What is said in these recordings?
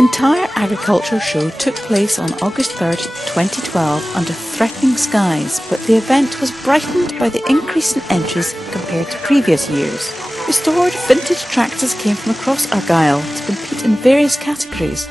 Kintyre Agriculture Show took place on August 3, 2012 under threatening skies, but the event was brightened by the increase in entries compared to previous years. Restored vintage tractors came from across Argyll to compete in various categories.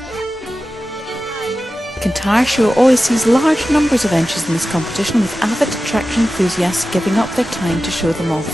The Kintyre Show always sees large numbers of entries in this competition with avid tractor enthusiasts giving up their time to show them off.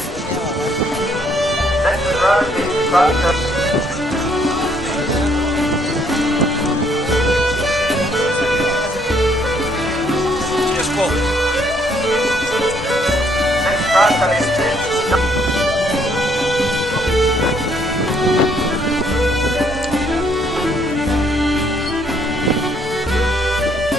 A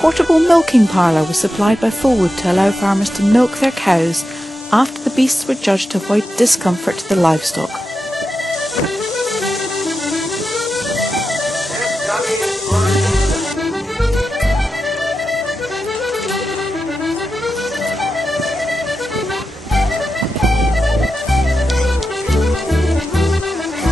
portable milking parlour was supplied by Fullwood to allow farmers to milk their cows after the beasts were judged to avoid discomfort to the livestock.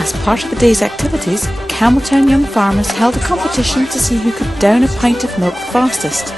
As part of the day's activities, Campbeltown young farmers held a competition to see who could down a pint of milk fastest.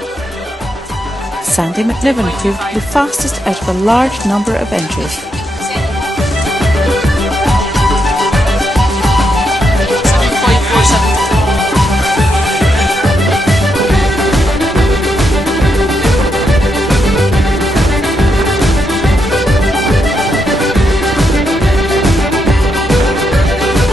Sandy McNiven proved the fastest out of a large number of entries.